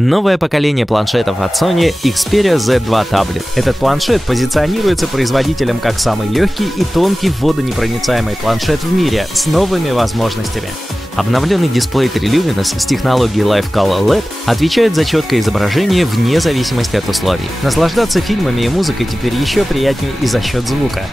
Новое поколение планшетов от Sony Xperia Z2 Tablet. Этот планшет позиционируется производителем как самый легкий и тонкий водонепроницаемый планшет в мире с новыми возможностями. Обновленный дисплей Triluminous с технологией Live Color LED отвечает за четкое изображение вне зависимости от условий. Наслаждаться фильмами и музыкой теперь еще приятнее и за счет звука.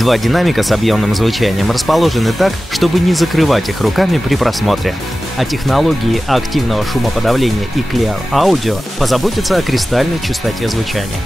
Два динамика с объемным звучанием расположены так, чтобы не закрывать их руками при просмотре. А технологии активного шумоподавления и Clear Audio позаботятся о кристальной чистоте звучания.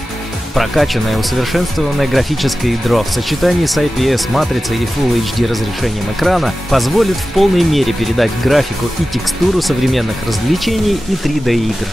Прокачанное усовершенствованное графическое ядро в сочетании с IPS матрицей и Full HD разрешением экрана позволит в полной мере передать графику и текстуру современных развлечений и 3D игр.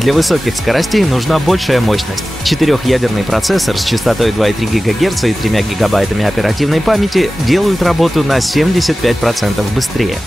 Для высоких скоростей нужна большая мощность. Четырехъядерный процессор с частотой 2,3 ГГц и 3 ГБ оперативной памяти делают работу на 75% быстрее.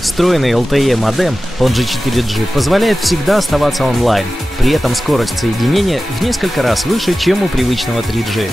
Встроенный LTE модем, он же 4G, позволяет всегда оставаться онлайн. При этом скорость соединения в несколько раз выше, чем у привычного 3G.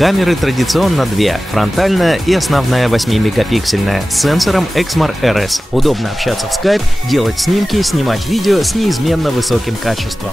Камеры традиционно две, фронтальная и основная 8-мегапиксельная, с сенсором Exmar RS. Удобно общаться в Skype, делать снимки, снимать видео с неизменно высоким качеством.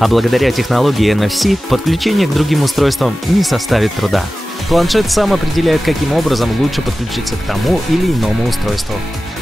А благодаря технологии NFC подключение к другим устройствам не составит труда. Планшет сам определяет, каким образом лучше подключиться к тому или иному устройству.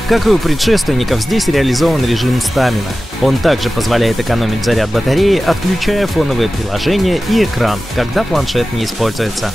Как и у предшественников, здесь реализован режим стамина. Он также позволяет экономить заряд батареи, отключая фоновые приложения и экран, когда планшет не используется.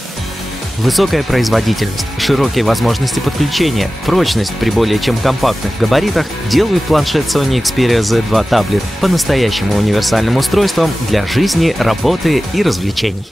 Высокая производительность, широкие возможности подключения, прочность при более чем компактных габаритах делают планшет Sony Xperia Z2 Tablet по-настоящему универсальным устройством для жизни, работы и развлечений.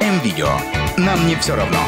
М-видео. Нам не все равно.